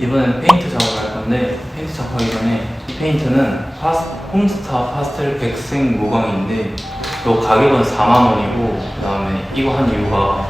이번엔 페인트 작업을 할 건데 페인트 작업하기 전에 이 페인트는 파스, 홈스타 파스텔 백색 무광인데 이 가격은 4만 원이고 그 다음에 이거 한 이유가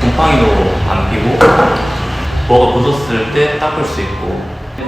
곰팡이도 안 피고 뭐가 묻었을 때 닦을 수 있고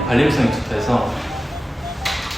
발림성이 좋다 해서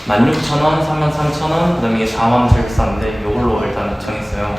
16,000원, 33,000원, 그 다음에 이게 4만원 제일 비싼데 이걸로 일단 정했어요.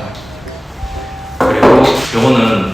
그리고 요거는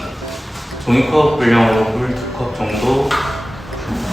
종이컵 분량으로 물두컵 정도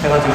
해가지고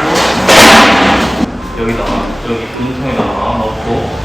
여기다가 여기 분통에다가 넣고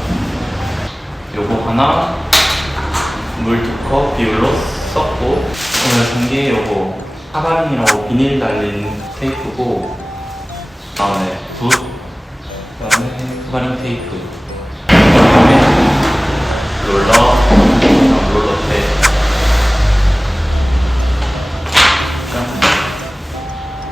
요거 하나 물 두 컵 비율로 섞고 오늘 산게 요거 카바린이라고 비닐 달린 테이프고 다음에 붓 그다음에 카바린 테이프. 그다음에 롤러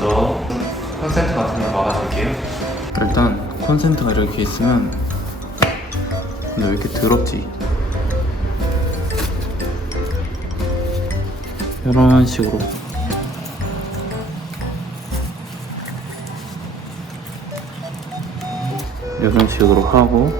먼저 콘센트 같은 거 막아줄게요. 일단 콘센트가 이렇게 있으면 근데 왜 이렇게 더럽지? 이런 식으로. 이런 식으로 하고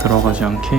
들어가지 않게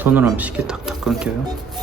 손으로 하면 쉽게 탁탁 끊겨요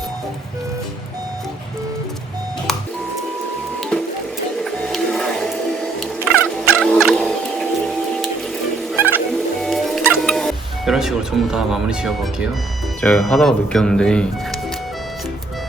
이런 식으로 전부 다 마무리 지어 볼게요. 제가 하다가 느꼈는데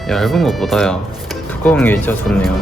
얇은 것보다야 두꺼운 게 진짜 좋네요.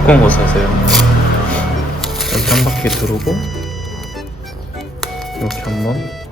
두꺼운 거 사세요. 이렇게 한 바퀴 두르고 이렇게 한번.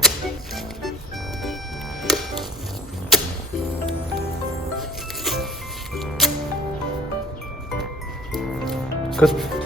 끝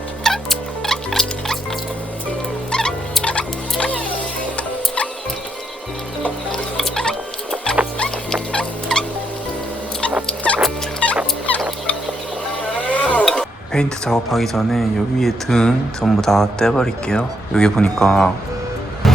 페인트 작업하기 전에 여기 위에 등 전부 다 떼버릴게요. 여기 보니까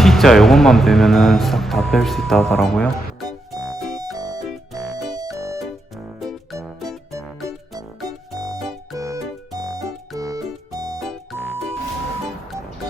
T자 요것만 빼면은 싹 다 뺄 수 있다 하더라고요.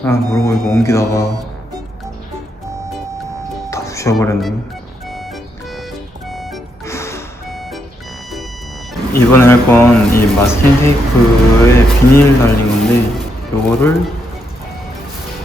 아 모르고 이거 옮기다가 다 부셔버렸네 이번에 할 건 이 마스킹 테이프에 비닐 달린 건데 요거를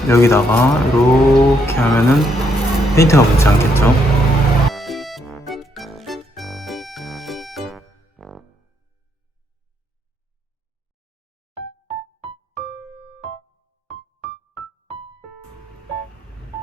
여기다가 이렇게 하면은 페인트가 묻지 않겠죠?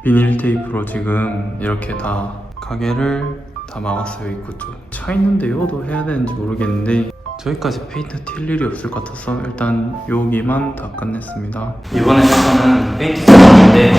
비닐 테이프로 지금 이렇게 다 가게를 다 막았어요 입구 쪽. 차 있는데 이것도 해야 되는지 모르겠는데 저기까지 페인트 튈 일이 없을 것 같아서 일단 여기만 다 끝냈습니다. 이번에 할 거는 페인트 작업인데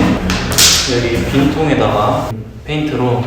여기 빈 통에다가 페인트로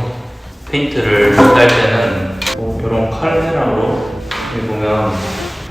페인트를 깔 때는 뭐 이런 칼레라로 여기 보면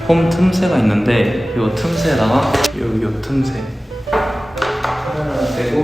홈 틈새가 있는데 이 틈새에다가 여기 이 틈새 칼레라를 떼고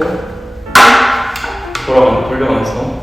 돌아가면 돌려가면서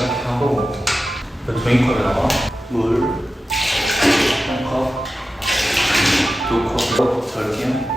이렇게 하고 그 종이컵에다가 물 한 컵, 두 컵으로 절게요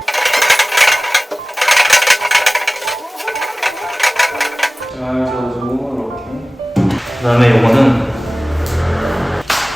잘 저어주고 이렇게. 그 다음에 이거는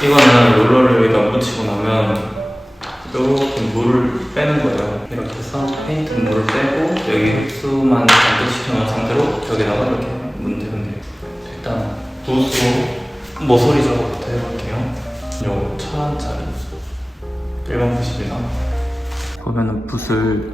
이거는 롤러를 여기다 묻히고 나면 이렇게 물을 빼는 거예요. 이렇게 해서 페인트 물을 빼고 여기 흡수만 잠깐 시켜놓은 상태로 여기다가 이렇게 묻으면 돼요. 일단 붓으로 모서리 작업부터 해볼게요. 요 천 원짜리. 일반 붓입니다 보면은 붓을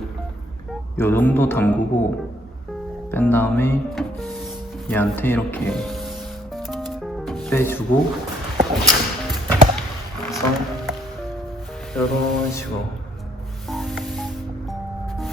요 정도 담그고 뺀 다음에 얘한테 이렇게 빼주고 그래서 이런 식으로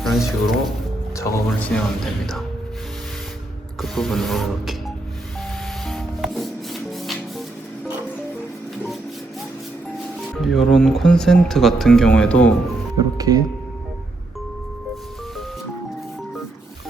이런 식으로 작업을 진행하면 됩니다. 그 부분으로 이렇게 이런 콘센트 같은 경우에도 이렇게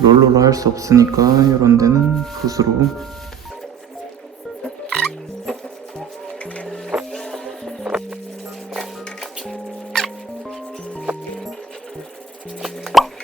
롤러로 할 수 없으니까 이런 데는 붓으로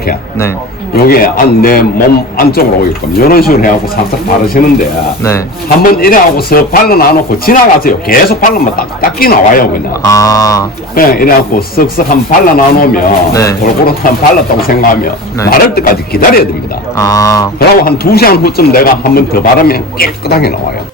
이렇게. 네, 요게 안내 몸 안쪽으로 오게끔 이런 식으로 해갖고 살짝 바르시는데 네. 한번 이래갖고서 발라놔놓고 지나가세요. 계속 바르면 딱 딱히 나와요 그냥. 아, 그냥 이래갖고 쓱쓱 한번 발라놔놓으면 네. 골고루 한 발랐다고 생각하면 네. 마를 때까지 기다려야 됩니다. 아, 그러고 한 두시간 후쯤 내가 한 번 더 바르면 깨끗하게 나와요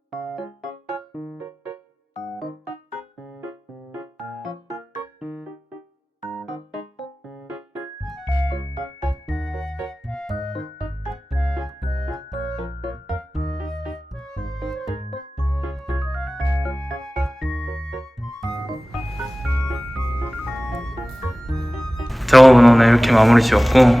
작업은 오늘 이렇게 마무리 지었고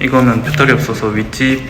이거는 배터리 없어서 윗집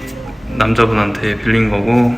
남자분한테 빌린 거고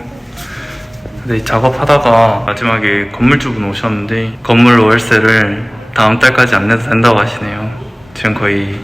근데 이 작업하다가 마지막에 건물주분 오셨는데 건물 월세를 다음 달까지 안 내도 된다고 하시네요. 지금 거의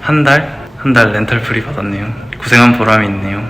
한 달? 한 달 렌탈 프리 받았네요. 고생한 보람이 있네요.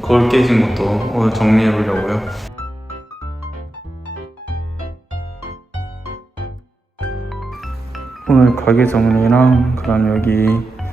거울 깨진 것도 오늘 정리해 보려고요 오늘 가게 정리랑 그다음 여기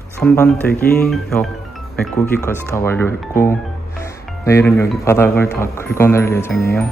선반대기 벽 메꾸기까지 다 완료했고 내일은 여기 바닥을 다 긁어낼 예정이에요.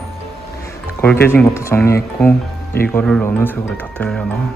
걸 깨진 것도 정리했고 이거를 어느 색으로 다 떼려나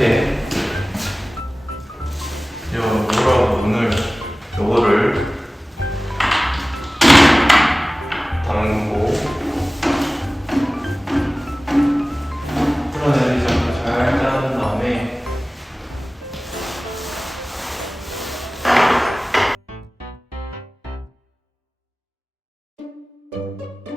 이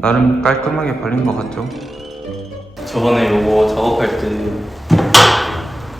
나름 깔끔하게 발린 것 같죠? 저번에 요거 작업할 때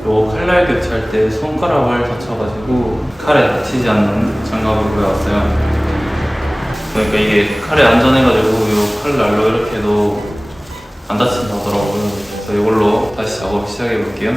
요거 칼날 교체할 때 손가락을 다쳐가지고 칼에 다치지 않는 장갑을 구해왔어요 그러니까 이게 칼에 안전해가지고 요 칼날로 이렇게 해도 안 다친다 하더라고요 그래서 이걸로 다시 작업 시작해 볼게요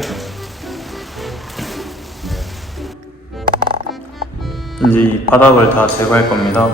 이제 이 바닥을 다 제거할 겁니다.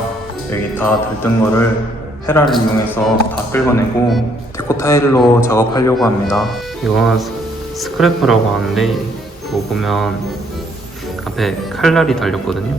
여기 다 들뜬 거를 헤라를 이용해서 다 긁어내고 데코 타일로 작업하려고 합니다. 이거는 스- 스크래퍼라고 하는데 이거 보면 앞에 칼날이 달렸거든요.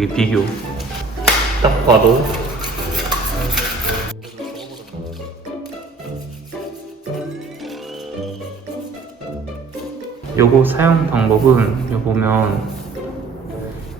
개 비교. 딱 봐도 요거 사용 방법은 요 보면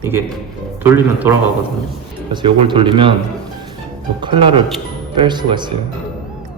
이게 돌리면 돌아가거든요. 그래서 요걸 돌리면 요 칼날을 뺄 수가 있어요.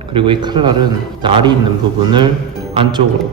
그리고 이 칼날은 날이 있는 부분을 안쪽으로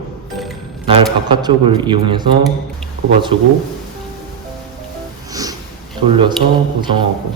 날 바깥쪽을 이용해서 꼽아주고 돌려서 고정하고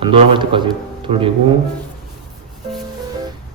안 돌아갈 때까지 돌리고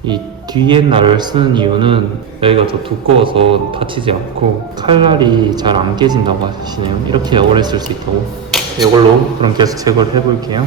이 뒤에 날을 쓰는 이유는 여기가 더 두꺼워서 다치지 않고 칼날이 잘 안 깨진다고 하시네요. 이렇게 오래 쓸수 있다고. 이걸로 그럼 계속 제거를 해볼게요.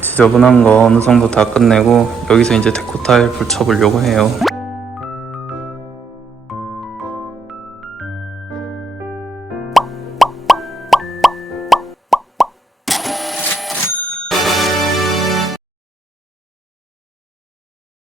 지저분한 거 어느 정도 다 끝내고 여기서 이제 데코타일 붙여보려고 해요.